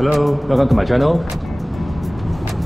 Hello, welcome to my channel.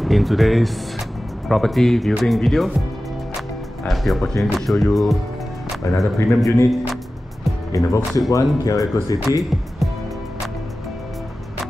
In today's property viewing video, I have the opportunity to show you another premium unit in the Suite 1, KL Eco City.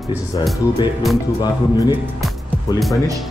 This is a 2 bedroom, 2 bathroom unit, fully furnished.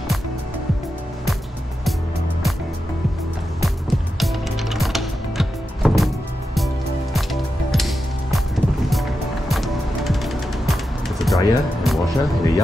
And in.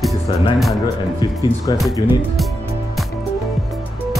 This is a 915 square feet unit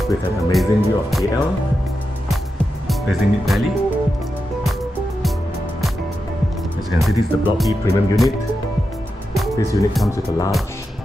with an amazing view of KL, facing Mid Valley. As you can see, this is the Block E premium unit. This unit comes with a large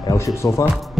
L-shaped sofa.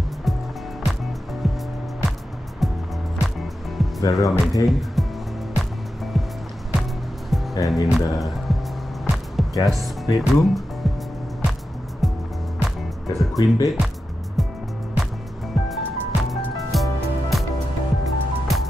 Very well maintained. And in the guest bedroom, there's a queen bed.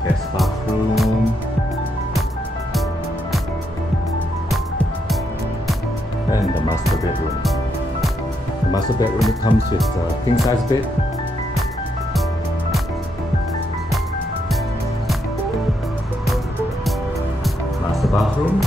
Guest bathroom. And the master bedroom. The master bedroom comes with a king size bed. Bathroom.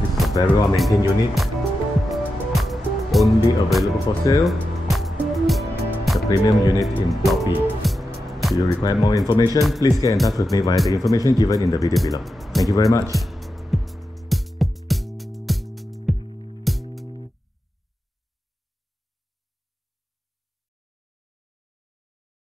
This is a very well maintained unit. Only available for sale. The premium unit in Block B. If you require more information, please get in touch with me via the information given in the video below. Thank you very much.